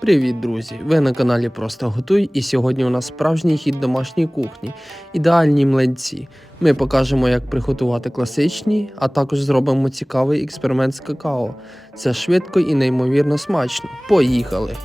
Привіт, друзі! Ви на каналі Просто Готуй, і сьогодні у нас справжній хід домашньої кухні, ідеальні млинці. Ми покажемо, як приготувати класичні, а також зробимо цікавий експеримент з какао. Це швидко і неймовірно смачно. Поїхали!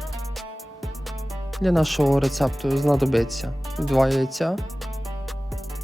Для нашого рецепту знадобиться 2 яйця,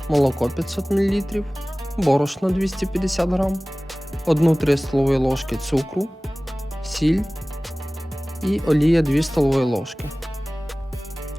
молоко 500 мл, борошно 250 г, 1-3 столові ложки цукру, сіль і олія 2 столові ложки.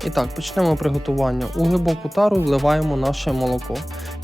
І так, почнемо приготування. У глибоку тару вливаємо наше молоко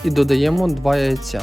і додаємо 2 яйця.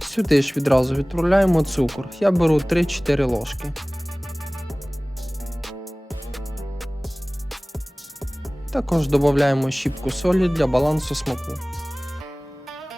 Сюди ж відразу відправляємо цукор. Я беру 3-4 ложки. Також додаємо щіпку солі для балансу смаку.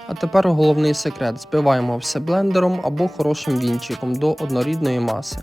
А тепер головний секрет: збиваємо все блендером або хорошим вінчиком до однорідної маси.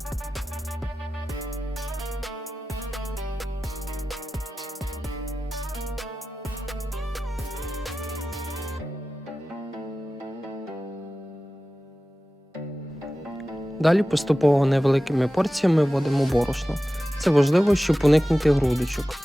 Далі поступово невеликими порціями вводимо борошно. Це важливо, щоб уникнути грудочок.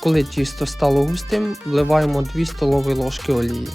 Коли тісто стало густим, вливаємо 2 столові ложки олії.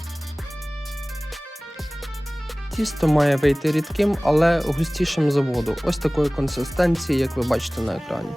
Тісто має вийти рідким, але густішим за воду, ось такої консистенції, як ви бачите на екрані.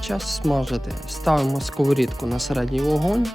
Час смажити. Ставимо сковорідку на середній вогонь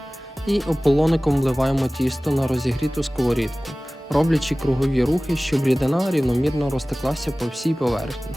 і ополоником вливаємо тісто на розігріту сковорідку, роблячи кругові рухи, щоб рідина рівномірно розтеклася по всій поверхні.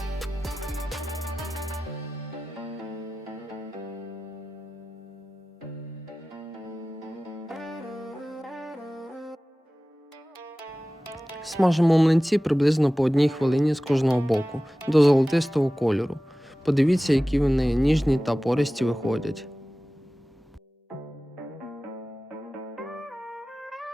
Смажимо млинці приблизно по одній хвилині з кожного боку до золотистого кольору. Подивіться, які вони ніжні та пористі виходять.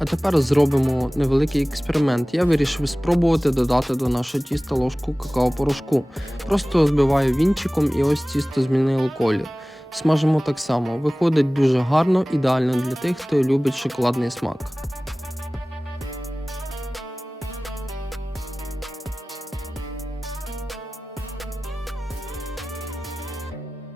А тепер зробимо невеликий експеримент. Я вирішив спробувати додати до нашого тіста ложку какао-порошку. Просто збиваю вінчиком і ось тісто змінило колір. Смажимо так само. Виходить дуже гарно, ідеально для тих, хто любить шоколадний смак.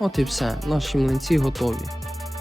От і все, наші млинці готові.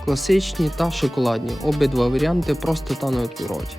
Класичні та шоколадні, обидва варіанти просто тануть у роті.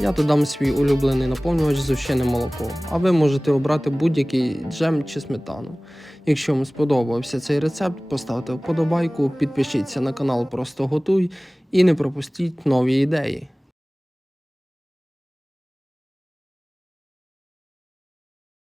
Я додам свій улюблений наповнювач з молоко, а ви можете обрати будь-який джем чи сметану. Якщо вам сподобався цей рецепт, поставте вподобайку, підпишіться на канал Просто Готуй і не пропустіть нові ідеї.